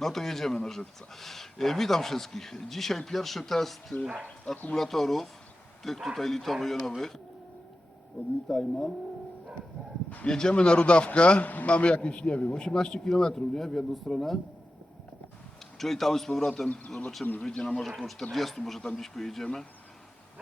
No to jedziemy na żywca. E, Witam wszystkich. Dzisiaj pierwszy test y, akumulatorów, tych tutaj litowo-jonowych od Litajma. Jedziemy na Rudawkę. Mamy jakieś, nie wiem, 18 km, nie? W jedną stronę. Czyli tam z powrotem, zobaczymy, wyjdzie nam może około 40, może tam gdzieś pojedziemy.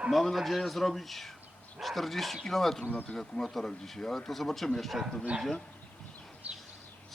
Mamy nadzieję zrobić 40 km na tych akumulatorach dzisiaj, ale to zobaczymy jeszcze jak to wyjdzie.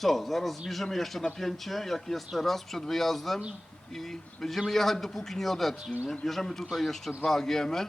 Co, zaraz zbliżymy jeszcze napięcie, jakie jest teraz przed wyjazdem i będziemy jechać dopóki nie odetnie. Nie? Bierzemy tutaj jeszcze dwa AGM-y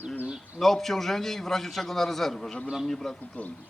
yy, na obciążenie i w razie czego na rezerwę, żeby nam nie brakło prądu.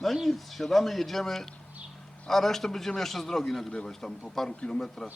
No i nic, siadamy, jedziemy, a resztę będziemy jeszcze z drogi nagrywać, tam po paru kilometrach.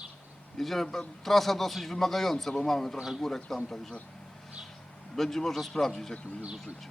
Jedziemy, trasa dosyć wymagająca, bo mamy trochę górek tam, także będzie można sprawdzić, jakie będzie zużycie.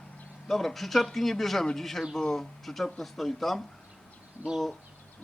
Dobra, przyczepki nie bierzemy dzisiaj, bo przyczepka stoi tam, bo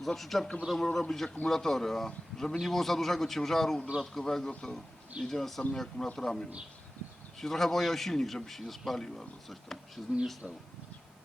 za przyczepkę będą robić akumulatory, a żeby nie było za dużego ciężaru dodatkowego, to jedziemy z samymi akumulatorami. Bo się trochę boję o silnik, żeby się nie spalił albo coś tam się z nim nie stało.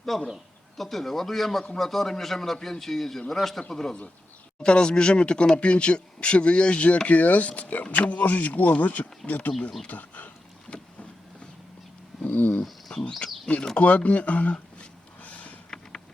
Dobra, to tyle. Ładujemy akumulatory, mierzymy napięcie i jedziemy. Resztę po drodze. Teraz zmierzymy tylko napięcie przy wyjeździe, jakie jest. Ja muszę włożyć głowę, czy gdzie to było, tak. Mm, kurczę, niedokładnie, ale...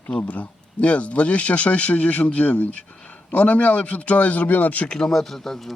Dobra. Jest, 26,69. One miały przedwczoraj zrobione 3 km, także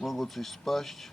mogło coś spaść.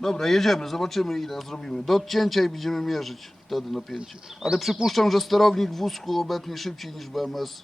Dobra, jedziemy, zobaczymy ile zrobimy. Do odcięcia i będziemy mierzyć wtedy napięcie. Ale przypuszczam, że sterownik w wózku obetnie szybciej niż BMS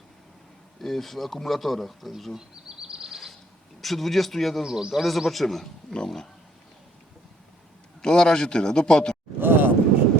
y, w akumulatorach, także przy 21 V, ale zobaczymy. Dobra. To na razie tyle, do potem. A,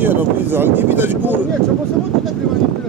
nie no, widzę, ale nie widać góry. Nie, trzeba samochód nagrywanie w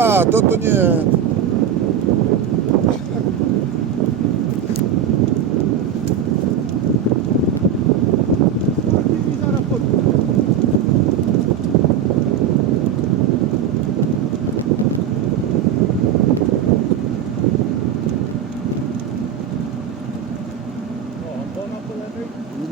To to nie.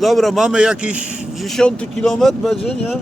Dobra, mamy jakiś dziesiąty kilometr będzie, nie? Ile?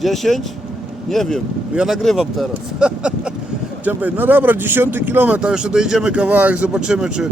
Dziesięć? 10? Nie wiem, ja nagrywam teraz. Chciałem powiedzieć, no dobra, dziesiąty kilometr, jeszcze dojedziemy kawałek, zobaczymy czy,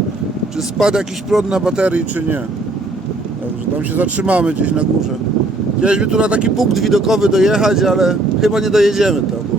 czy spadł jakiś prąd na baterii, czy nie. Także tam się zatrzymamy gdzieś na górze. Chcieliśmy tu na taki punkt widokowy dojechać, ale chyba nie dojedziemy tam, bo,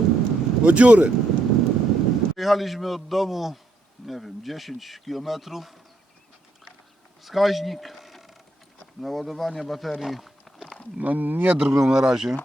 bo dziury. Jechaliśmy od domu, nie wiem, 10 kilometrów. Wskaźnik naładowania baterii no, nie drgnął na razie.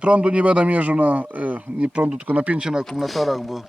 Prądu nie będę mierzył na, e, nie prądu, tylko napięcie na akumulatorach, bo,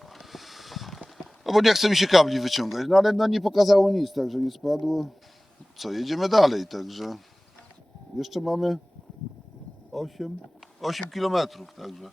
no bo nie chce mi się kabli wyciągać. No ale no, nie pokazało nic, także nie spadło. Co, jedziemy dalej, także jeszcze mamy 8, 8 kilometrów, także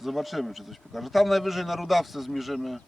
zobaczymy, czy coś pokaże. Tam najwyżej na rudawce zmierzymy,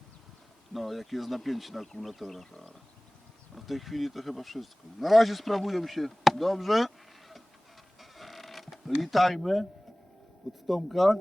no, jakie jest napięcie na akumulatorach, ale no, w tej chwili to chyba wszystko. Na razie sprawują się dobrze. Litajmy od Tomka.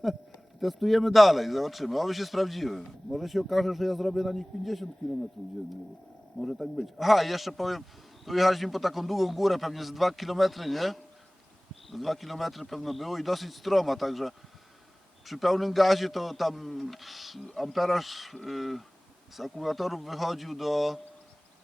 Testujemy dalej, zobaczymy. Oby się sprawdziły. Może się okaże, że ja zrobię na nich 50 km dziennie. Może tak być. Aha, jeszcze powiem, tu jechaliśmy po taką długą górę, pewnie z 2 km, nie? Z 2 km pewno było i dosyć stroma, także przy pełnym gazie to tam amperaż y, z akumulatorów wychodził do,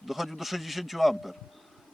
dochodził do 60 amper.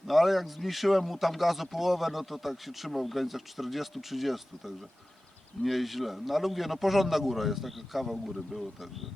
No ale jak zmniejszyłem mu tam gaz o połowę, no to tak się trzymał w granicach 40-30, także nieźle. No ale mówię, no porządna góra jest, taka kawał góry było, także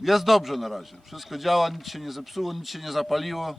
jest dobrze na razie. Wszystko działa, nic się nie zepsuło, nic się nie zapaliło,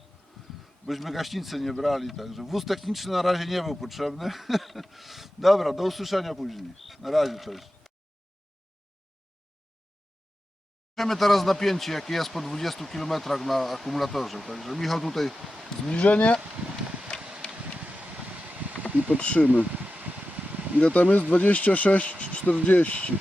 bośmy gaśnicy nie brali, także wóz techniczny na razie nie był potrzebny. Dobra, do usłyszenia później. Na razie, cześć. Zobaczymy teraz napięcie, jakie jest po 20 km na akumulatorze. Także Michał tutaj zbliżenie i patrzymy. Ile tam jest? 26, 40.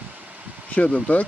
7, tak?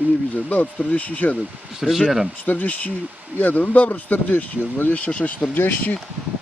I nie widzę. No, 47. 47. 41. No dobra, 40 jest. 26, 40.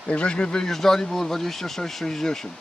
Jak żeśmy wyjeżdżali, było 26, 60.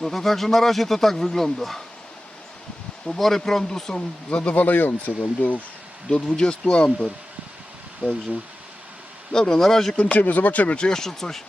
No to także na razie to tak wygląda. Pobory prądu są zadowalające tam do, do 20 amper. Także. Dobra, na razie kończymy. Zobaczymy, czy jeszcze coś,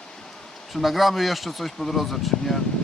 czy nagramy jeszcze coś po drodze, czy nie.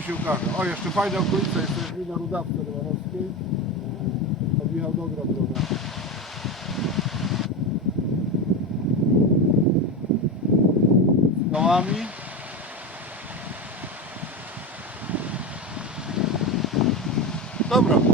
Wszystko. O, jeszcze fajna okolica, jesteśmy na Rudawce Rymanowskiej. Michał dogra trochę. skałami. Dobra,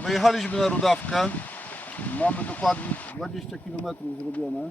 Wyjechaliśmy na Rudawkę. Mamy dokładnie 20 km zrobione.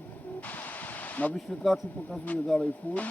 Na wyświetlaczu pokazuje dalej full.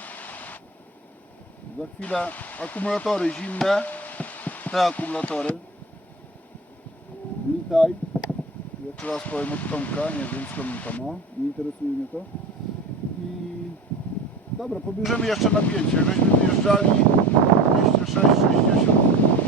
Za chwilę akumulatory zimne. Te akumulatory. Witaj. Jeszcze raz powiem od Tomka, nie wiem skąd to ma. Nie interesuje mnie to. I dobra, pobierzemy jeszcze napięcie. Żeśmy wyjeżdżali 206, 60,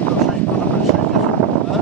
do 6, może być 60. Nie?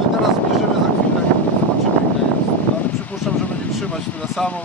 My teraz zmierzymy za chwilę i zobaczymy ile jest. Ale przypuszczam, że będzie trzymać tyle samo,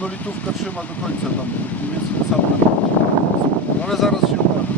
bo litówka trzyma do końca tam mniej więcej to samo. Ale zaraz się okaże.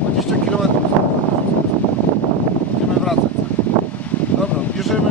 20 km Będziemy wracać. Dobra, bierzemy